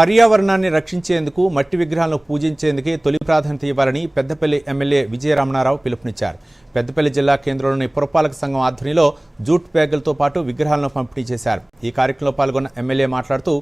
పర్యావరణాన్ని రక్షించేందుకు మట్టి విగ్రహాలను పూజించేందుకే తొలి ప్రాధాన్యత ఇవ్వాలని పెద్దపల్లి ఎమ్మెల్యే విజయరమణారావు పిలుపునిచ్చారు. పెద్దపల్లి జిల్లా కేంద్రంలోని పురపాలక సంఘం ఆధ్వర్యంలో జూట్ బ్యాగులతో పాటు విగ్రహాలను పంపిణీ చేశారు. ఈ కార్యక్రమంలో పాల్గొన్న ఎమ్మెల్యే మాట్లాడుతూ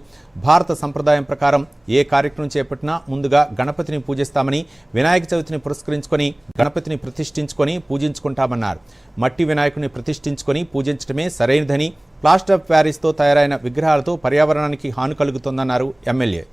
భారత సంప్రదాయం ప్రకారం ఏ కార్యక్రమం చేపట్టినా ముందుగా గణపతిని పూజిస్తామని వినాయక చవితిని పురస్కరించుకొని గణపతిని ప్రతిష్ఠించుకొని పూజించుకుంటామన్నారు. మట్టి వినాయకుని ప్రతిష్ఠించుకొని పూజించడమే సరైనదని ప్లాస్టర్ ఆఫ్ ప్యారిస్తో తయారైన విగ్రహాలతో పర్యావరణానికి హాని కలుగుతోందన్నారు ఎమ్మెల్యే.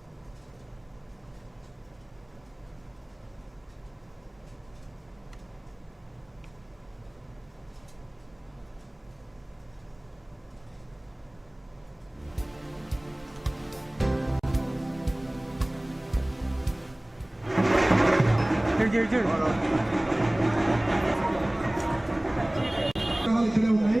విగ్రహాలు ఇక్కడే ఉన్నాయి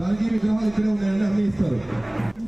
గాంధీ విగ్రహాలు ఇక్కడే ఉన్నాయండి అన్ని ఇస్తారు.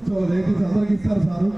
సో అందరికి ఇస్తారు సారు.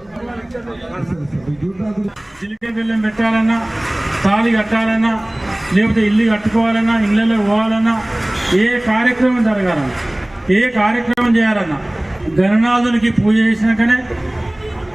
చిలికే బిల్లం పెట్టాలన్నా తాళి కట్టాలన్నా లేకపోతే ఇల్లు కట్టుకోవాలన్నా ఇళ్ళలో పోవాలన్నా ఏ కార్యక్రమం జరగాలన్నా ఏ కార్యక్రమం చేయాలన్నా గణనాథునికి పూజ చేసినాకనే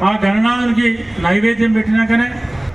ఆ గణనాథునికి నైవేద్యం పెట్టినాకనే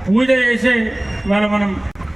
పూజ చేసే ఇవాళ మనం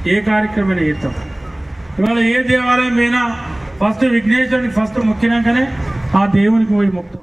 ఏ కార్యక్రమం చేస్తాం. ఇవాళ ఏ దేవాలయం పోయినా ఫస్ట్ విఘ్నేశ్వరునికి ఫస్ట్ మొక్కినాకనే ఆ దేవునికి పోయి మొక్కుతాం.